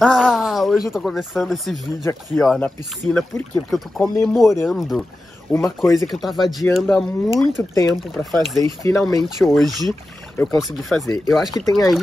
Ah, hoje eu tô começando esse vídeo aqui, ó, na piscina. Por quê? Porque eu tô comemorando uma coisa que eu tava adiando há muito tempo pra fazer e finalmente hoje eu consegui fazer. Eu acho que tem aí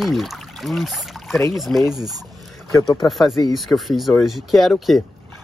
uns três meses que eu tô pra fazer isso que eu fiz hoje, que era o quê?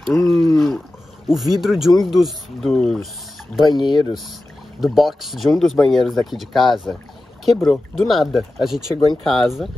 Um, o vidro de um dos, dos banheiros, do box de um dos banheiros daqui de casa, quebrou, do nada. A gente chegou em casa,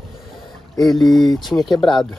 ele tinha quebrado.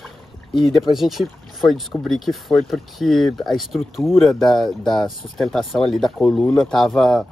E depois a gente foi descobrir que foi porque a estrutura da, da sustentação ali da coluna tava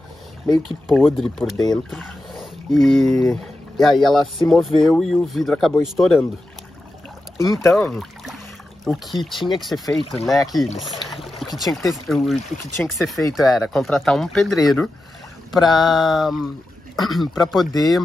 meio que podre por dentro. E, e aí ela se moveu e o vidro acabou estourando. Então, o que tinha que ser feito, né, Aquiles? O que tinha que, ter, o, o que, tinha que ser feito era contratar um pedreiro para para poder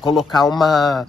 colocar uma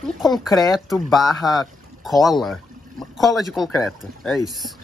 um concreto barra cola, uma cola de concreto, é isso.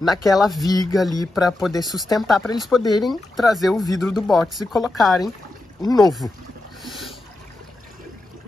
Naquela viga ali para poder sustentar, para eles poderem trazer o vidro do box e colocarem um novo.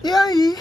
E aí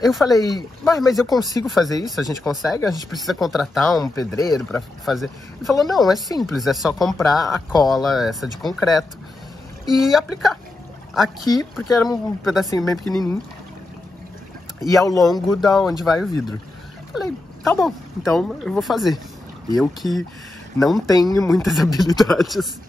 eu falei, mas, mas eu consigo fazer isso? A gente consegue? A gente precisa contratar um pedreiro para fazer? Ele falou, não, é simples, é só comprar a cola, essa de concreto, e aplicar. Aqui, porque era um pedacinho bem pequenininho, e ao longo da onde vai o vidro. Falei, tá bom, então eu vou fazer. Eu que não tenho muitas habilidades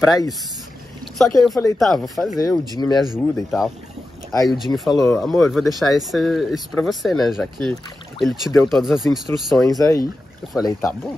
para isso. Só que aí eu falei, tá, vou fazer, o Dinho me ajuda e tal. Aí o Dinho falou, amor, vou deixar esse, isso pra você, né? Já que ele te deu todas as instruções aí. Eu falei, tá bom.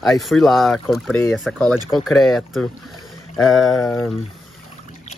Aí fui lá, comprei essa cola de concreto. Uh,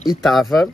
e tava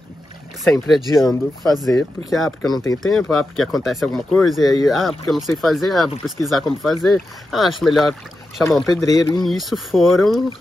sempre adiando fazer, porque, ah, porque eu não tenho tempo, ah, porque acontece alguma coisa, e aí, ah, porque eu não sei fazer, ah, vou pesquisar como fazer, ah, acho melhor chamar um pedreiro. E nisso foram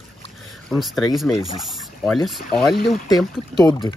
uns três meses. Olha, olha o tempo todo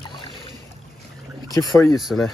que foi isso, né?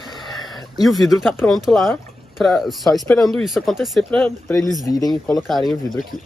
E o vidro tá pronto lá, pra, só esperando isso acontecer para eles virem e colocarem o vidro aqui.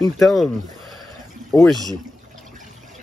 Então, hoje,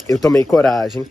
eu tomei coragem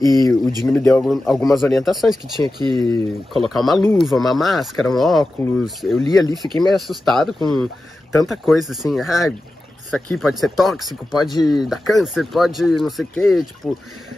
e o Dinho me deu algumas orientações que tinha que colocar uma luva, uma máscara, um óculos. Eu li ali, fiquei meio assustado com tanta coisa assim. Ah, isso aqui pode ser tóxico, pode dar câncer, pode não sei o que. Tipo,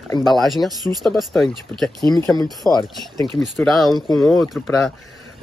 a embalagem assusta bastante, porque a química é muito forte. Tem que misturar um com o outro para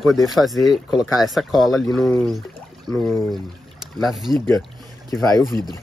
poder fazer, colocar essa cola ali no, no, na viga que vai o vidro.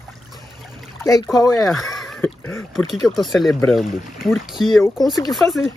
E aí qual é a por que, que eu tô celebrando? Porque eu consegui fazer.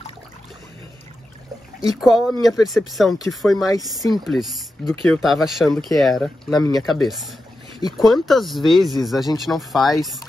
E qual a minha percepção? Que foi mais simples do que eu tava achando que era na minha cabeça. E quantas vezes a gente não faz,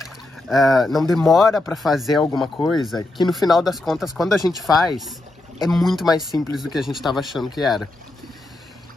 uh, não demora para fazer alguma coisa, que no final das contas, quando a gente faz, é muito mais simples do que a gente estava achando que era.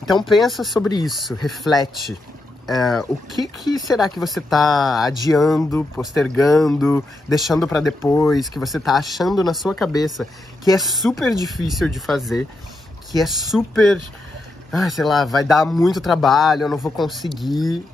Então pensa sobre isso, reflete, é, o que, que, será que você está adiando, postergando, deixando para depois, que você está achando na sua cabeça que é super difícil de fazer, que é super, ah, sei lá, vai dar muito trabalho, eu não vou conseguir.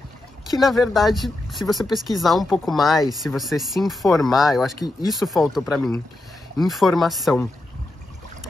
Que na verdade, se você pesquisar um pouco mais, se você se informar, eu acho que isso faltou para mim, informação.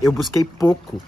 Eu busquei pouco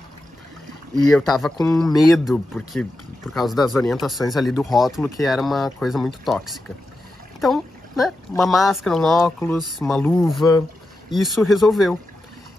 e eu tava com medo, porque por causa das orientações ali do rótulo, que era uma coisa muito tóxica. Então, né, uma máscara, um óculos, uma luva, isso resolveu.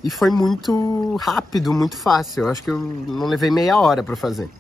E foi muito rápido, muito fácil. Eu acho que eu não levei meia hora para fazer.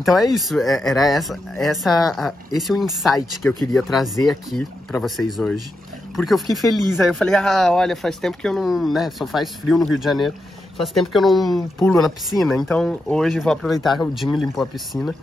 Então é isso, é, era essa, essa, esse é o insight que eu queria trazer aqui para vocês hoje, porque eu fiquei feliz. Aí eu falei, ah, olha, faz tempo que eu não, né, só faz frio no Rio de Janeiro. Faz tempo que eu não pulo na piscina, então hoje vou aproveitar que o Dinho limpou a piscina.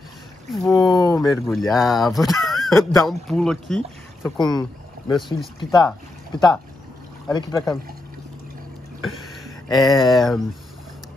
Vou mergulhar, vou dar um pulo aqui. Tô com meus filhos. Pitá, Pitá, olha aqui pra cá. É,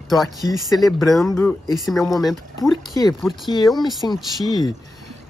tô aqui celebrando esse meu momento. Por quê? Porque eu me senti,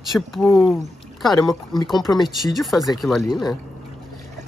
tipo, cara, eu me comprometi de fazer aquilo ali, né?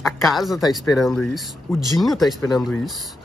A casa tá esperando isso, o Dinho tá esperando isso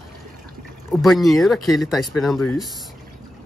o banheiro, aquele tá esperando isso.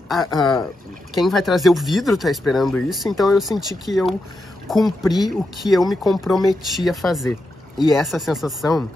A, a, quem vai trazer o vidro tá esperando isso. Então eu senti que eu cumpri o que eu me comprometi a fazer. E essa sensação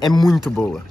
é muito boa.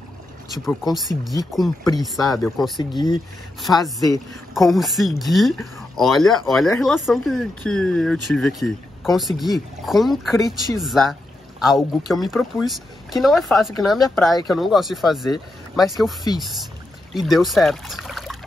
Tipo, eu consegui cumprir, sabe? Eu consegui fazer, consegui olha, olha a relação que, que eu tive aqui. Consegui concretizar algo que eu me propus, que não é fácil, que não é minha praia, que eu não gosto de fazer, mas que eu fiz e deu certo.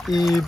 E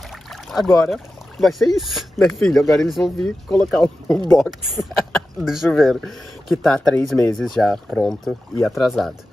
agora vai ser isso, né, filho? Agora eles vão vir colocar o box do chuveiro, que tá há três meses já pronto e atrasado.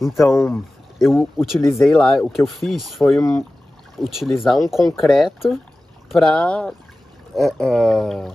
Então, eu utilizei lá, o que eu fiz foi um, utilizar um concreto pra. Uh, uh,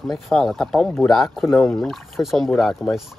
como é que fala? Tapar um buraco? Não, não foi só um buraco, mas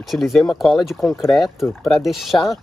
utilizei uma cola de concreto para deixar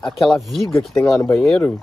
aquela viga que tem lá no banheiro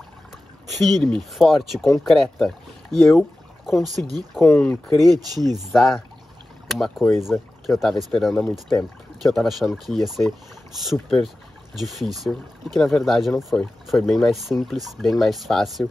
firme, forte, concreta. E eu consegui concretizar uma coisa que eu tava esperando há muito tempo, que eu tava achando que ia ser super difícil e que na verdade não foi. Foi bem mais simples, bem mais fácil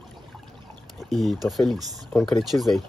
e tô feliz. Concretizei,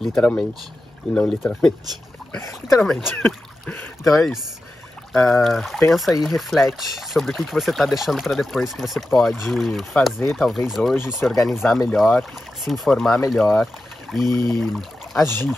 literalmente e não literalmente. literalmente. então é isso. Uh, pensa aí, reflete sobre o que, que você está deixando para depois que você pode fazer, talvez hoje, se organizar melhor, se informar melhor e agir,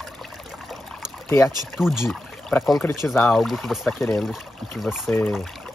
ter atitude para concretizar algo que você está querendo e que você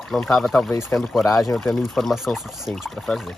não estava talvez tendo coragem ou tendo informação suficiente para fazer.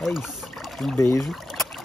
É isso. Um beijo.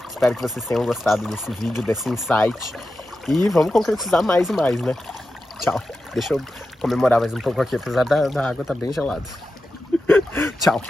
Espero que vocês tenham gostado desse vídeo, desse insight. E vamos concretizar mais e mais, né? Tchau. Deixa eu comemorar mais um pouco aqui, apesar da, da água tá bem gelada. Tchau.